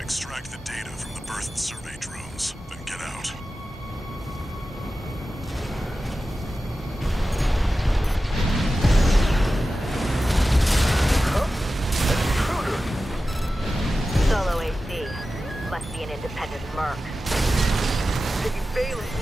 Extract the data from the birth survey drones, then get out.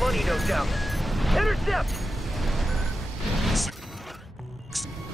Money, no doubt. Intercept!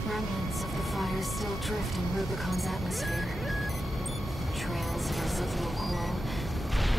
Remnants of the fire still drift in Rubicon's atmosphere. Trails of residual coral,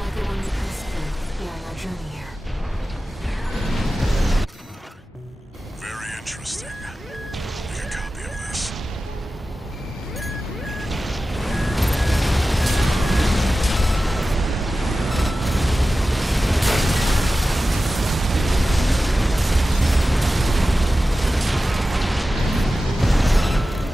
like the ones passed through during our journey here. Very interesting.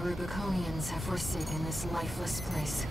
The Rubiconians have forsaken this lifeless place.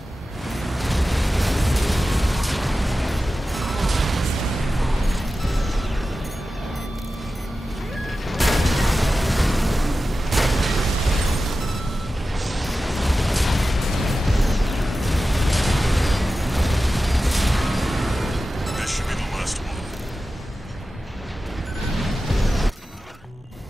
This should be the last one.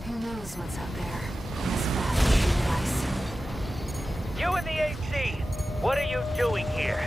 Who knows what's out there You and the AC! What are you doing here?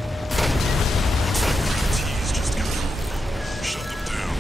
Just got home. Shut them down.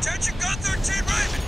Attention Raven!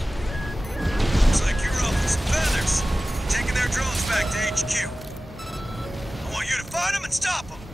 Like you're some feathers. Taking their drones back to HQ. I want you to find them and stop them.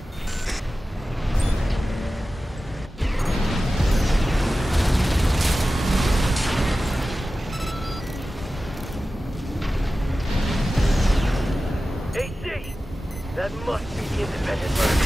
That must be the independent merc.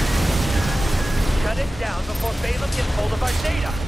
Shut it down before Balam gets hold of our data!